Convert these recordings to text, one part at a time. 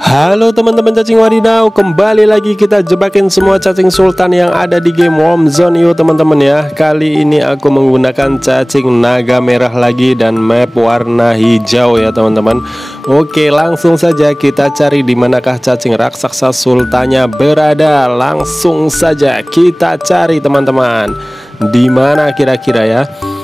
Halo teman-teman cacing wadidaw Kembali lagi kita jebakin semua cacing sultan yang ada di game Warm Zone yuk teman-teman ya. Kali ini aku menggunakan cacing naga merah lagi dan map warna hijau ya teman-teman. Oke langsung saja kita cari di manakah cacing raksasa sultannya berada. Langsung saja kita cari teman-teman. Di mana kira-kira ya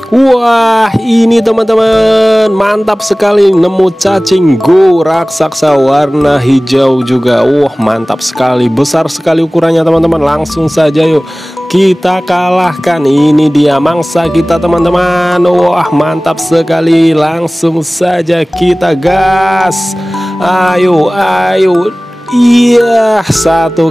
Wah ini teman-teman mantap sekali nemu cacing go raksasa warna hijau juga. Wah mantap sekali besar sekali ukurannya teman-teman. Langsung saja yuk kita kalahkan. Ini dia mangsa kita teman-teman. Wah mantap sekali. Langsung saja kita gas. Ayo ayo. Iya satu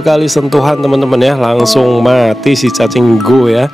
kali sentuhan teman-teman ya. Langsung mati si cacing go ya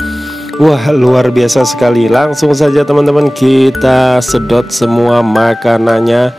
Wah luar biasa sekali. Langsung saja teman-teman kita sedot semua makanannya.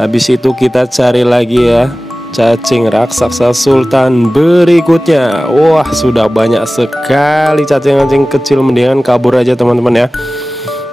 Habis itu kita cari lagi ya Cacing raksasa sultan berikutnya. Wah sudah banyak sekali cacing-cacing kecil. Mendingan kabur aja teman-teman ya.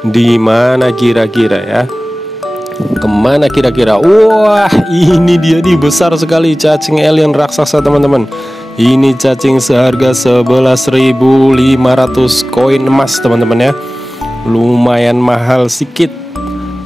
Di mana kira-kira ya? Ke mana kira-kira? Wah ini dia nih besar sekali cacing alien raksasa teman-teman ini cacing seharga 11.500 koin emas teman-teman ya. Lumayan mahal sedikit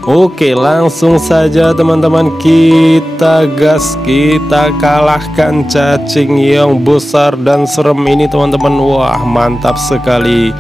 Oke langsung saja teman-teman kita gas kita kalahkan cacing yang besar dan serem ini teman-teman. Wah mantap sekali.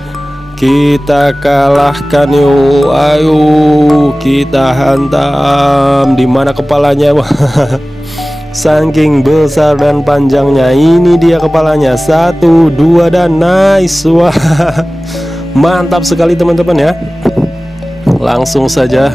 Kita kalahkan yuk. Ayo kita hantam. Di mana kepalanya Saking besar dan panjangnya Ini dia kepalanya. Satu, dua, dan nice. Wah Mantap sekali teman-teman ya. Langsung saja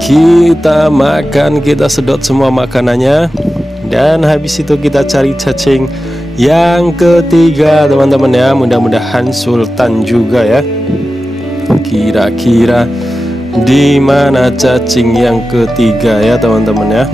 Kita makan Kita sedot semua makanannya. Dan habis itu kita cari cacing Yang ketiga teman-teman ya. Mudah-mudahan sultan juga ya. Kira-kira di mana cacing yang ketiga ya teman-teman ya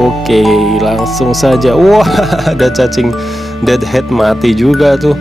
Oke langsung saja. Wah ada cacing deadhead mati juga tuh.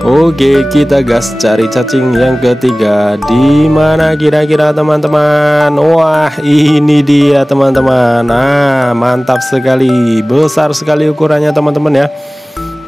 Oke kita gas cari cacing yang ketiga. Di mana kira-kira teman-teman? Wah ini dia teman-teman. Nah mantap sekali. Besar sekali ukurannya teman-teman ya.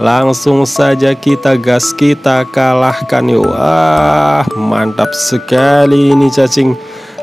Langsung saja kita gas kita kalahkan yuk. Ah mantap sekali ini cacing.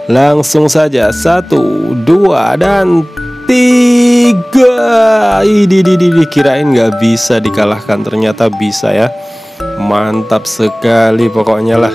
Langsung saja. Satu Dua dan tiga ini di, di, kirain nggak bisa dikalahkan. Ternyata bisa ya. Mantap sekali pokoknya lah.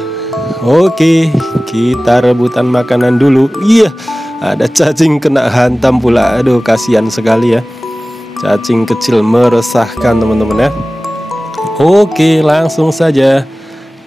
Oke kita rebutan makanan dulu. Iya ada cacing kena hantam pula. Aduh kasihan sekali ya. Cacing kecil meresahkan teman-teman ya. Oke langsung saja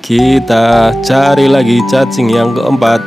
kita cari lagi cacing yang keempat.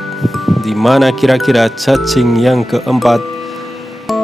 Di mana kira-kira cacing yang keempat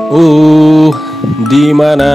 Uh, di mana?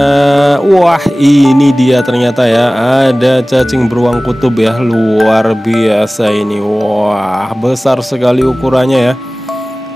Wah, ini dia ternyata ya. Ada cacing beruang kutub ya, luar biasa ini. Wah, besar sekali ukurannya ya.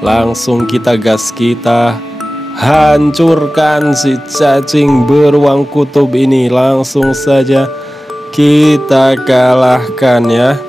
Langsung kita gas kita hancurkan si cacing beruang kutub ini. Langsung saja kita kalahkan ya.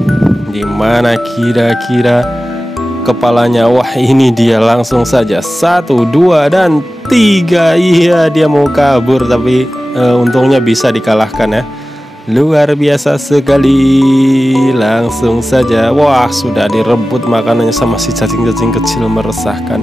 Di mana kira-kira kepalanya? Wah, ini dia langsung saja. Satu, dua, dan tiga. Iya dia mau kabur tapi uh, untungnya bisa dikalahkan ya. Luar biasa sekali. Langsung saja. Wah sudah direbut makanannya sama si cacing-cacing kecil meresahkan.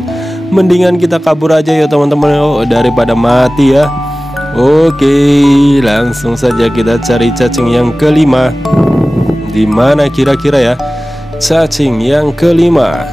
Mendingan kita kabur aja ya teman-teman. Oh, Daripada mati ya. Oke langsung saja kita cari cacing yang kelima. Di mana kira-kira ya Cacing yang kelima.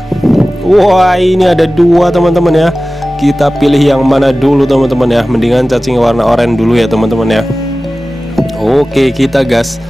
Wah ini ada dua teman-teman ya. Kita pilih yang mana dulu teman-teman ya. Mendingan cacing warna oranye dulu ya teman-teman ya. Oke kita gas.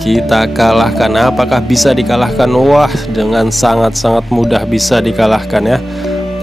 Kita kalahkan. Apakah bisa dikalahkan? Wah dengan sangat-sangat mudah bisa dikalahkan ya.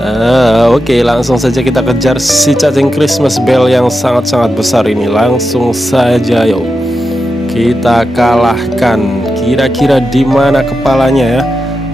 Uh, Oke langsung saja kita kejar si cacing Christmas bell yang sangat-sangat besar ini. Langsung saja yuk. Kita kalahkan Kira-kira di mana kepalanya ya?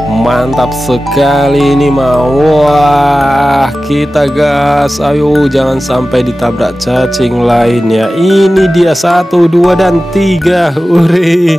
Mantap sekali ini mau Wah kita gas. Ayo jangan sampai ditabrak cacing lainnya. Ini dia satu dua dan tiga. Uri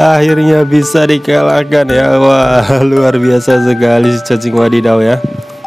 Akhirnya bisa dikalahkan ya. Wah luar biasa sekali cacing wadidaw ya.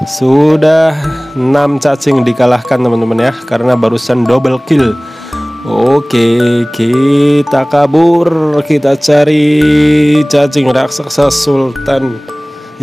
Sudah 6 cacing dikalahkan teman-teman ya Karena barusan double kill Oke kita kabur Kita cari cacing raksasa sultan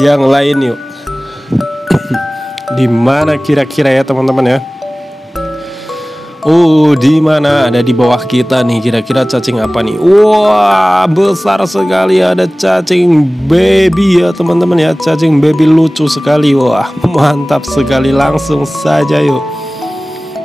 Yang lain yuk Di mana kira-kira ya teman-teman ya Oh, di mana? Ada di bawah kita nih. Kira-kira cacing apa nih? Wah, besar sekali ada cacing baby ya, teman-teman ya. Cacing baby lucu sekali. Wah, mantap sekali. Langsung saja yuk.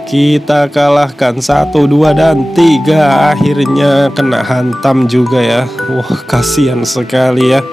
Kita kalahkan satu, dua, dan tiga. Akhirnya kena hantam juga ya. Wah, kasihan sekali ya.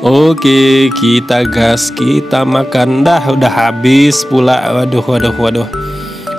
Oke, kita gas, kita makan. Dah, udah habis pula. Waduh, waduh, waduh.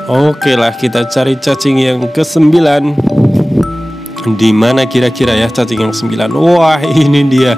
Oke lah kita cari cacing yang ke sembilan di mana kira-kira ya cacing yang sembilan Wah ini dia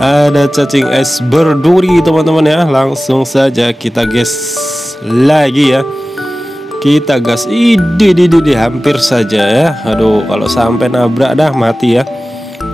Ada cacing es berduri teman-teman ya Langsung saja kita gas lagi ya Kita gas. Idi di, di, hampir saja ya. Aduh kalau sampai nabrak dah mati ya.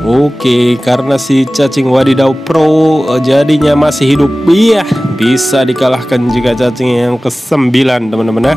Oke karena si cacing wadidau pro jadinya masih hidup. Iya bisa dikalahkan juga cacing yang ke sembilan teman-teman ya.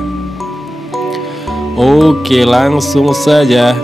Oke langsung saja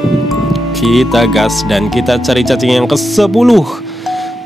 kita gas dan kita cari cacing yang ke-10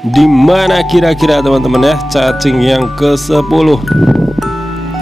di mana kira-kira teman-teman ya cacing yang ke-10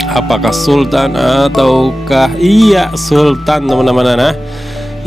Apakah Sultan ataukah iya Sultan teman-teman nah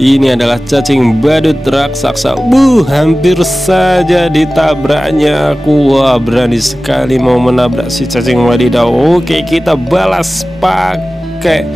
ini adalah cacing badut raksasa. Buh, hampir saja ditabraknya. Aku Wah, berani sekali mau menabrak si cacing wadidaw. Oke, kita balas pakai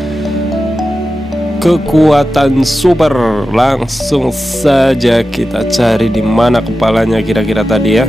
kekuatan super. Langsung saja kita cari di mana kepalanya kira-kira tadi ya?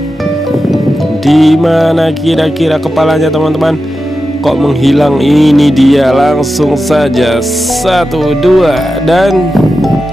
Di mana kira-kira kepalanya teman-teman kok menghilang ini dia? Langsung saja. Satu dua dan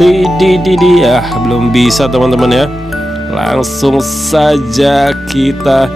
di di di dia belum bisa teman-teman ya. Langsung saja kita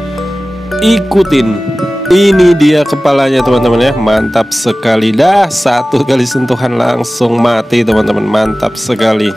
ikutin. Ini dia kepalanya teman-teman ya. Mantap sekali. Dah satu kali sentuhan langsung mati teman-teman. Mantap sekali.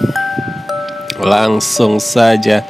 Langsung saja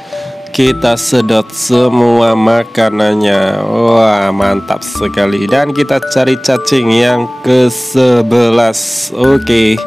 kita sedot semua makanannya. Wah mantap sekali. Dan kita cari cacing yang ke-11 Oke.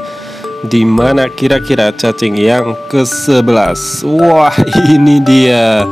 Di mana kira-kira cacing yang ke-11 Wah ini dia.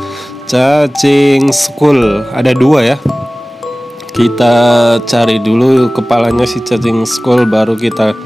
Cacing school. Ada dua ya? Kita cari dulu kepalanya si cacing skull baru kita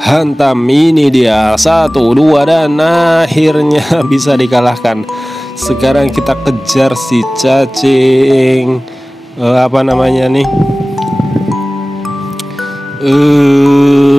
hantam. Ini dia. Satu dua dan akhirnya bisa dikalahkan sekarang kita kejar si cacing. Uh, apa namanya nih? Uh,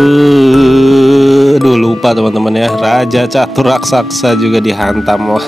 aduh lupa teman-teman ya. Raja catur raksasa juga dihantam.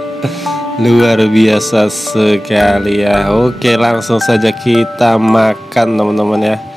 Luar biasa sekali ya. Oke langsung saja kita makan teman-teman ya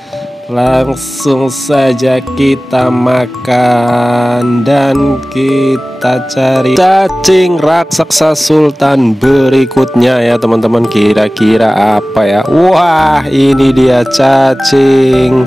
Langsung saja kita makan Dan kita cari cacing raksasa sultan berikutnya ya teman-teman. Kira-kira apa ya? Wah ini dia cacing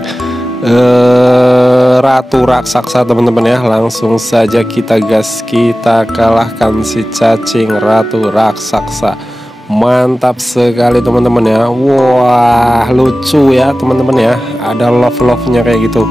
uh, ratu raksasa teman-teman ya. Langsung saja kita gas kita kalahkan si cacing ratu raksasa mantap sekali teman-teman ya. Wah lucu ya teman-teman ya. Ada love love nya kayak gitu.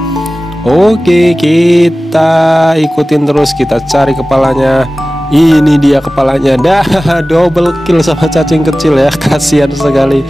Oke kita ikutin terus kita cari kepalanya. Ini dia kepalanya. Dah double kill sama cacing kecil ya. Kasihan sekali.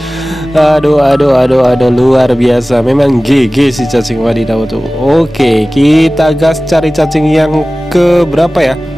Aduh aduh aduh aduh luar biasa. Memang GG si cacing wadidaw tuh. Oke kita gas cari cacing yang ke berapa ya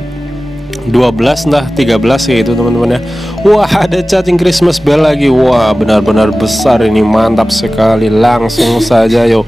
12 nah 13 kayak itu teman-teman ya. Wah ada cacing Christmas bell lagi. Wah benar-benar besar ini. Mantap sekali. Langsung saja yuk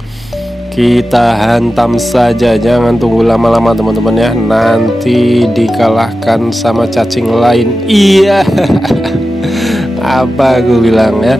kita hantam saja. Jangan tunggu lama-lama teman-teman ya. Nanti dikalahkan sama cacing lain. Iya. Apa gue bilang ya?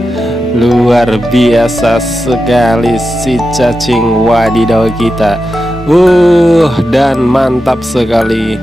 Luar biasa sekali si cacing wadidaw kita. Uh dan mantap sekali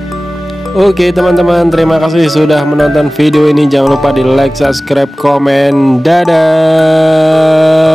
Oke teman-teman terima kasih sudah menonton video ini. Jangan lupa di like, subscribe, komen. Dadah